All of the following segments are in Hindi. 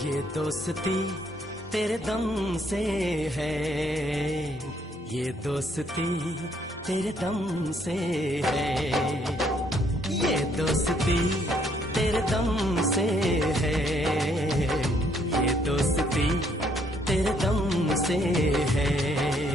ये दोस्ती तेरे दम से है। ये दोस्ती तेरे दम से है। ये दोस्ती तेरे दम से है। ये दोस्ती तेरे दम से है।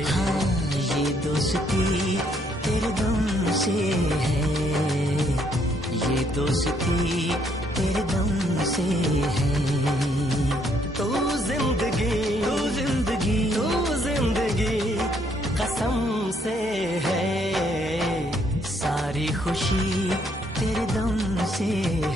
हाँ ये दोस्ती तेरे दम से है। ये दोस्ती तेरे दम से है।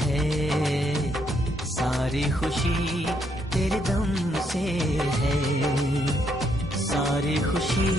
है सारी खुशी तेरे दम से है। सारी खुशी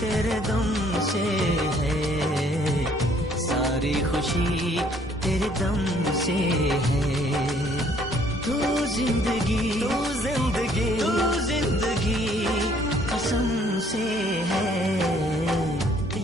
तेरे दम से है। सारी खुशी तेरे दम से है। तू ज़िंदगी तू ज़िंदगी तू ज़िंदगी कसम से है।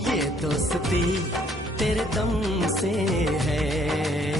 ये दोस्ती तेरे दम से है।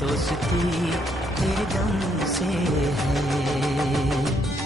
दोस्ती तेरे दम से है।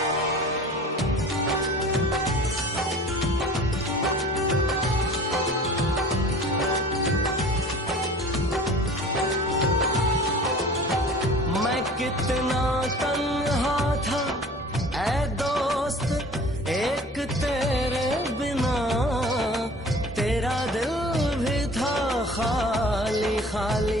खाली खाली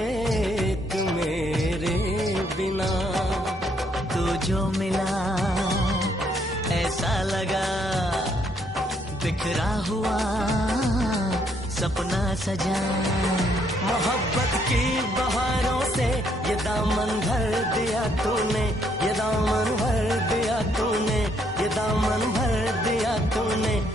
एक मेरे बिना तू जो मिला, ऐसा लगा, बिखरा हुआ सपना सजा। मोहब्बत की बहारों से ये दामन भर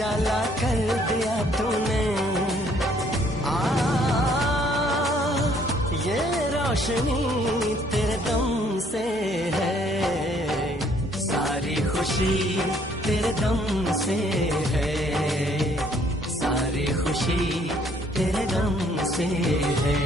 उजाला कर दिया तूने। आ, ये रोशनी तेरे दम से है। सारी खुशी तेरे दम से है। सारी खुशी तेरे दम से है।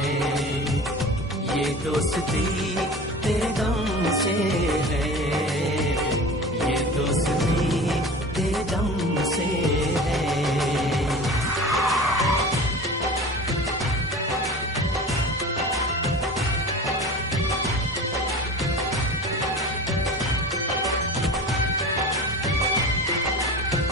ये दोस्ती तेरे दम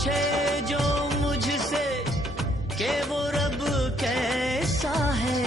पूछे जो मुझसे कि वो रब कैसा है।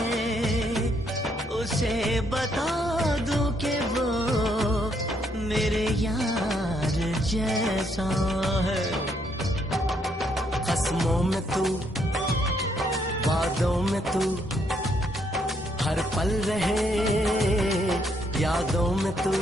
उसे बता दूँ कि वो मेरे यार जैसा है। कस्मों में तू, वादों में तू, हर पल रहे, यादों में तू।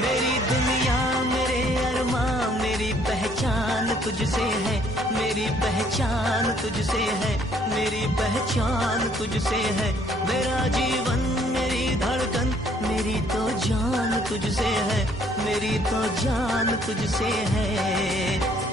मेरी दुनिया मेरे अरमा, मेरी पहचान तुझसे है। मेरी पहचान तुझसे है। मेरी पहचान तुझसे है। मेरा जीवन, मेरी धड़कन, मेरी तो जान तुझसे है। मेरी तो जान तुझसे है।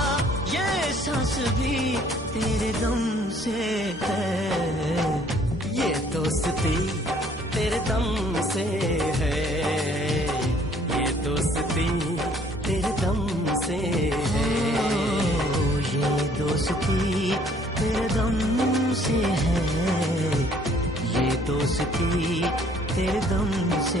दोस्ती तेरे दम से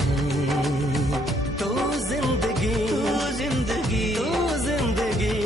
है। तो ज़िंदगी तू ज़िंदगी तू ज़िंदगी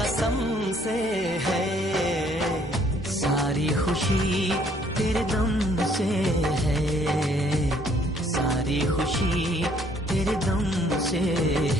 कसम से है। सारी खुशी तेरे दम से है। सारी खुशी तेरे दम से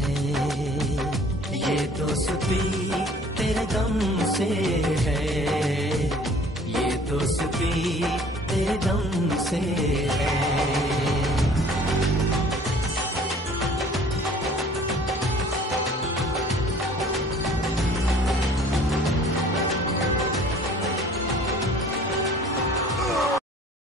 है। ये तो दोस्ती तेरे दम से है। दोस्ती तेरे दम से है।